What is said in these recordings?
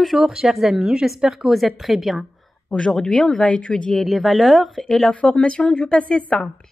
Bonjour chers amis, j'espère que vous êtes très bien. Aujourd'hui, on va étudier les valeurs et la formation du passé simple.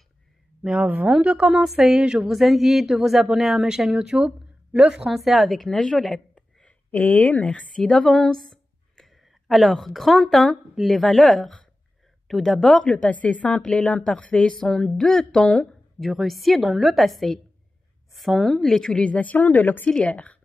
Mais avant de commencer, je vous invite de vous abonner à ma chaîne YouTube Le français avec Najolette. Et merci d'avance. Alors, grand 1, les valeurs. Tout d'abord, le passé simple et l'imparfait sont deux temps du récit dans le passé, sans l'utilisation de l'auxiliaire.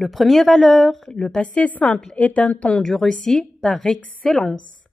Le premier valeur, le passé simple, est un ton du récit par excellence.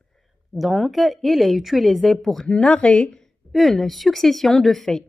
Donc, il est utilisé pour narrer une succession de faits.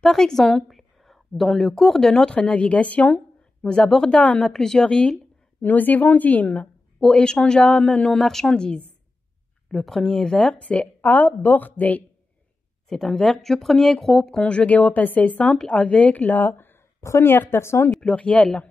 Par exemple, dans le cours de notre navigation, nous abordâmes à plusieurs îles, nous y vendîmes ou échangeâmes nos marchandises. Le premier verbe, c'est aborder. C'est un verbe du premier groupe conjugué au passé simple avec la première personne du pluriel.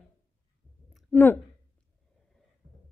Non.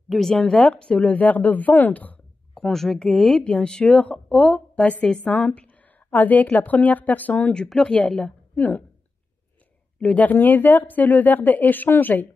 Deuxième verbe, c'est le verbe vendre, conjugué bien sûr au passé simple avec la première personne du pluriel. Non. Le dernier verbe, c'est le verbe échanger,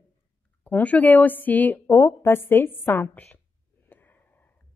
conjugué aussi au passé simple.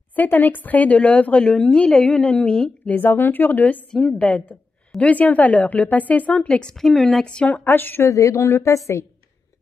C'est un extrait de l'œuvre Le Mille et une nuits, les aventures de Sinbad. Deuxième valeur, le passé simple exprime une action achevée dans le passé.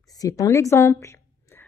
Citons l'exemple.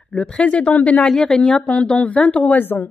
Le président Ben Ali régna pendant 23 ans.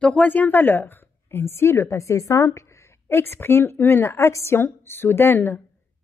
Troisième valeur. Ainsi, le passé simple exprime une action soudaine,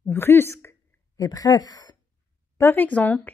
brusque et bref. Par exemple,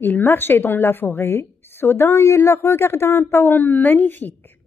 il marchait dans la forêt, soudain il regarda un poème magnifique.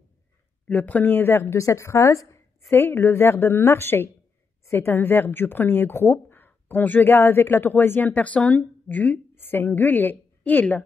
Le premier verbe de cette phrase, c'est le verbe marcher. C'est un verbe du premier groupe conjugué avec la troisième personne du singulier, il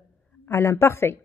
à l'imparfait.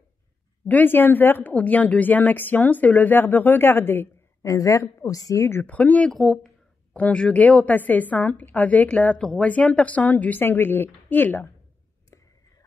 Deuxième verbe ou bien deuxième action, c'est le verbe regarder, un verbe aussi du premier groupe, conjugué au passé simple avec la troisième personne du singulier, il.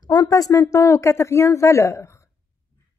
On passe maintenant aux quatrième valeur.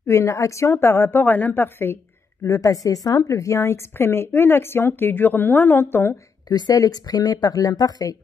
Une action par rapport à l'imparfait. Le passé simple vient exprimer une action qui dure moins longtemps que celle exprimée par l'imparfait.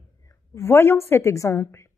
Voyons cet exemple.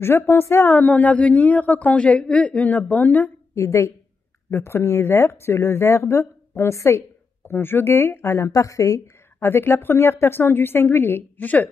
Je pensais à mon avenir quand j'ai eu une bonne idée. Le premier verbe, c'est le verbe penser, conjugué à l'imparfait avec la première personne du singulier, je.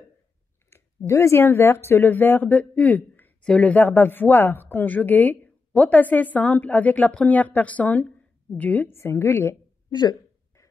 Deuxième verbe, c'est le verbe eu, c'est le verbe avoir, conjugué au passé simple avec la première personne du singulier, je.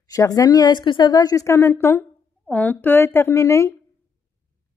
Chers amis, est-ce que ça va jusqu'à maintenant? On peut terminer?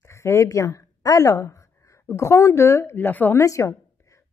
Très bien. Alors, Grand 2, la formation.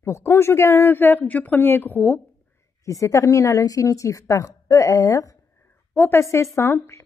Pour conjuguer un verbe du premier groupe, qui se termine à l'infinitif par ER, au passé simple,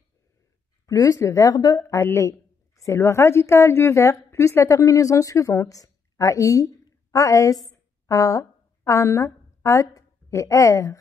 plus le verbe aller. C'est le radical du verbe plus la terminaison suivante. AI, AS, A, AM, AT et R.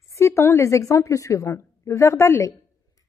Citons les exemples suivants. Le verbe aller.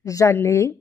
J'allais,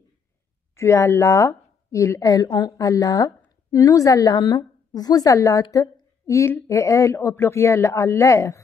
tu allas, il, elle, on alla, nous allâmes, vous allâtes, il et elle au pluriel l'air.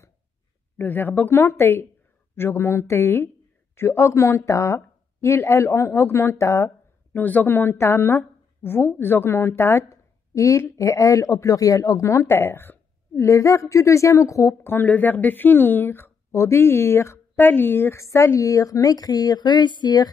Le verbe augmenter. J'augmentais, tu augmentas, il, elle, on augmenta, nous augmentâmes, vous augmentâtes, il et elle au pluriel augmentèrent. Les verbes du deuxième groupe, comme le verbe finir, obéir, pâlir, salir, maigrir, réussir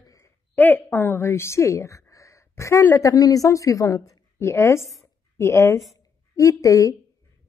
et enrichir, prennent la terminaison suivante. IS, IS, it,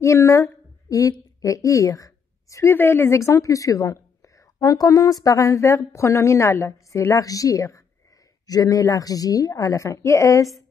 im, it et ir. Suivez les exemples suivants. On commence par un verbe pronominal, s'élargir. Je m'élargis à la fin. Is,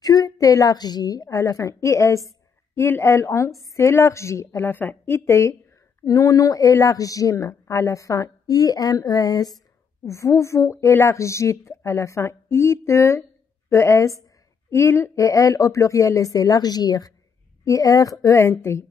tu t'élargis à la fin. Is, il, elle, on s'élargit à la fin. It, nous nous élargîmes à la fin. Imes, vous vous élargîtes à la fin. I es, il et elle au pluriel s'élargir. I-R-E-N-T.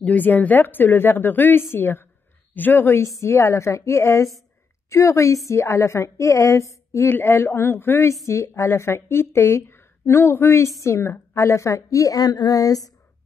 Deuxième verbe, c'est le verbe réussir. Je réussis à la fin IS, tu réussis à la fin IS, il, elle, on réussit à la fin IT, nous réussissons à la fin IMES,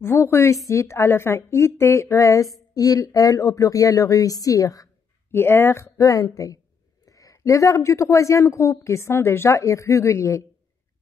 vous réussissez à la fin ITES, il, elle au pluriel réussir. I-R-E-N-T. Les verbes du troisième groupe qui sont déjà irréguliers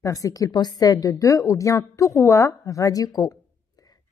parce qu'ils possèdent deux ou bien trois radicaux.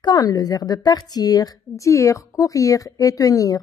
comme le verbe partir, dire, courir et tenir,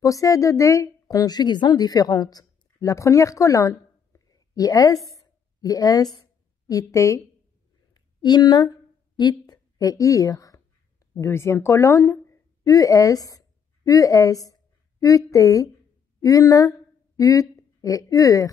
possèdent des conjugaisons différentes. La première colonne, is, is, it, im, it et ir. Deuxième colonne, us, us, ut, um, ut et ur.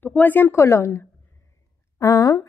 Troisième colonne, un,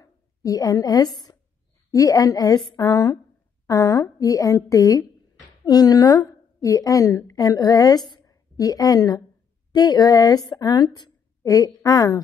ins, ins, un, un, int, inm, in, mes, in, tes, int et inr,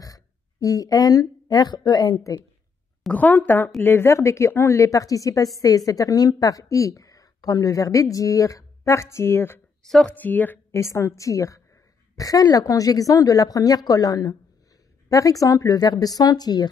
in, rent. Grand 1, les verbes qui ont les participes passés se terminent par i, comme le verbe dire, partir, sortir et sentir. Prennent la conjugaison de la première colonne. Par exemple, le verbe sentir.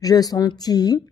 Je sentis,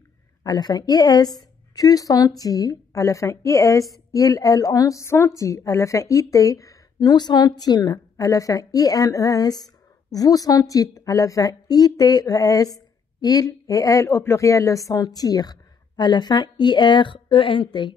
à la fin is, tu sentis, à la fin is, il, elle ont senti, à la fin it, nous sentîmes, à la fin imes, vous sentîtes, à la fin its, il et elle au pluriel sentir, à la fin IR-ENT.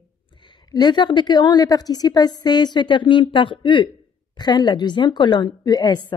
Les verbes qui ont les participes passés se terminent par U, prennent la deuxième colonne US.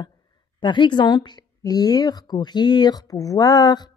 Par exemple, lire, courir, pouvoir,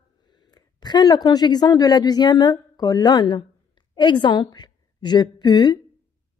prennent la conjugaison de la deuxième colonne. Exemple, je pus,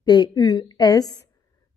P-U-S,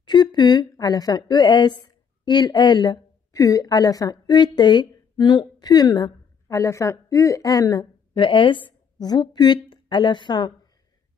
tu pus à la fin ES, il, elle, pu à la fin ET, nous pûmes à la fin UMES, vous pûtes à la fin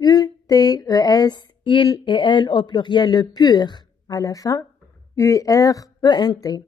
UTES, il et elle au pluriel pur à la fin URENT.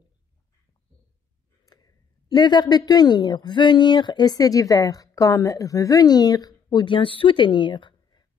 Les verbes tenir, venir et c'est divers comme revenir ou bien soutenir.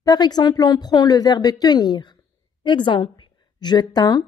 Par exemple, on prend le verbe tenir. Exemple, je tins,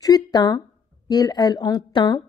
tu tins, il, elle, on tint,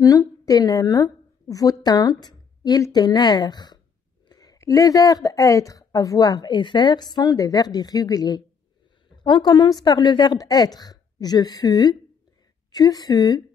nous tenêmes, vous teintes, ils ténèrent. Les verbes être, avoir et faire sont des verbes irréguliers. On commence par le verbe être. Je fus, tu fus,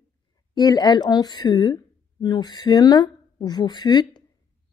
il, elle, on fut, nous fûmes, vous fûtes,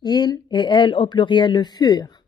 il et elle au pluriel le furent.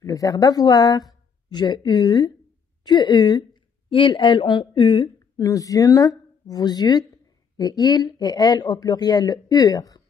Le verbe avoir. Je eus, tu eus, il, elle, ont eu, nous eûmes, vous eûtes, et il et elle au pluriel eurent.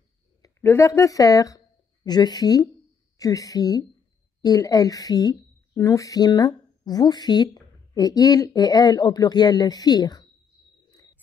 Le verbe faire. Je fis, tu fis, il, elle fit, nous fîmes, vous fîtes, et il et elle au pluriel firent.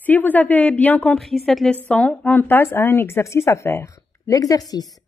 Si vous avez bien compris cette leçon, on passe à un exercice à faire. L'exercice.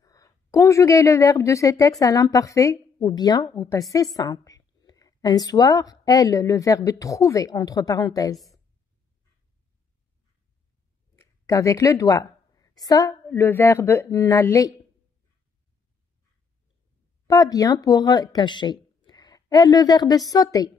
Conjuguer le verbe de ce texte à l'imparfait ou bien au passé simple. Un soir, elle, le verbe trouver entre parenthèses. Qu'avec le doigt, ça, le verbe n'aller. Pas bien pour cacher. Et le verbe sauter.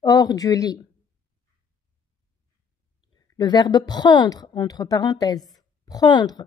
Hors du lit. Le verbe prendre, entre parenthèses. Prendre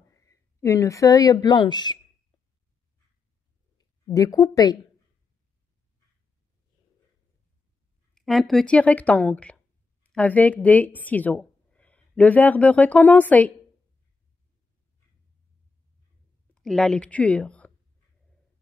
une feuille blanche. Découper. Un petit rectangle avec des ciseaux. Le verbe recommencer. La lecture.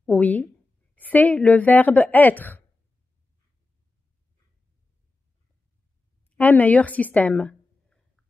Oui, c'est le verbe être. Un meilleur système.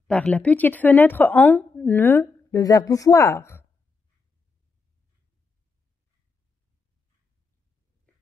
Par la petite fenêtre en ne le verbe voir.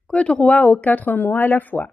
Que droit aux quatre mots à la fois?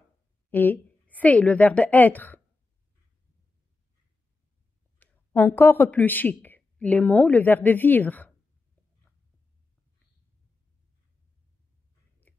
Et c'est le verbe être. Encore plus chic, les mots, le verbe vivre.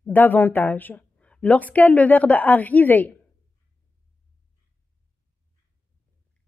Davantage. Lorsqu'elle le verbe arriver.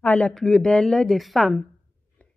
À la plus belle des femmes.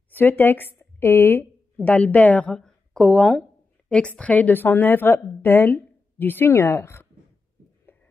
Ce texte est d'Albert Cohen, extrait de son œuvre Belle du Seigneur.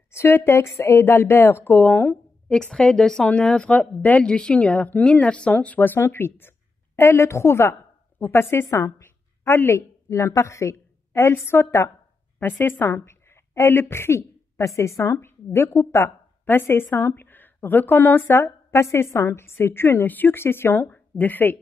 Ce texte est d'Albert Cohen, Extrait de son œuvre Belle du Seigneur, 1968. Elle trouva, au passé simple. Aller, l'imparfait. Elle sauta, passé simple. Elle prit, passé simple. Découpa, passé simple. Recommença, passé simple. C'est une succession de faits.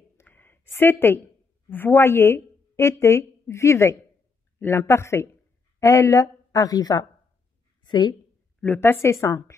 C'était, voyait, était, vivait. L'imparfait. Elle arriva. c'est le passé simple.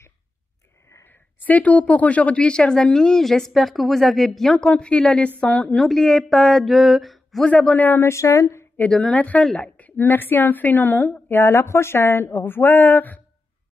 C'est tout pour aujourd'hui, chers amis. J'espère que vous avez bien compris la leçon. N'oubliez pas de vous abonner à ma chaîne et de me mettre un like. Merci infiniment et à la prochaine. Au revoir.